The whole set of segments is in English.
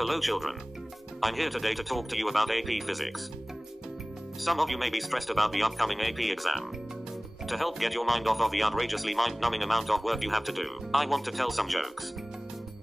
Hello children. I'm here today to talk to you about AP Physics. Some of you may be stressed about the upcoming AP exam. To help get your mind off of the outrageously mind-numbing amount of work you have to do, I want to tell some jokes.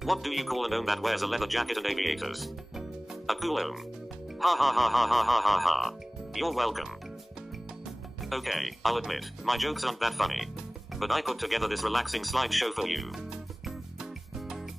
What do you call a gnome that wears a leather jacket and aviators? A coolome. Ha ha ha ha ha ha ha ha. You're welcome. Okay, I'll admit, my jokes aren't that funny. But I put together this relaxing slideshow for you.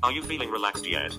Are you feeling relaxed yet?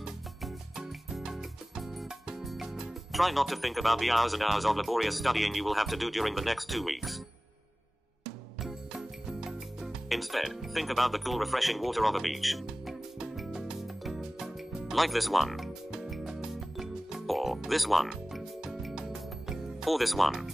Try not to think about the hours and hours of laborious studying you will have to do during the next two weeks. Instead, think about the cool refreshing water of a beach. Like this one. Or this one. Or this one.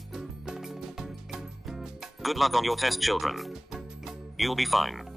Good luck on your test children. You'll be fine.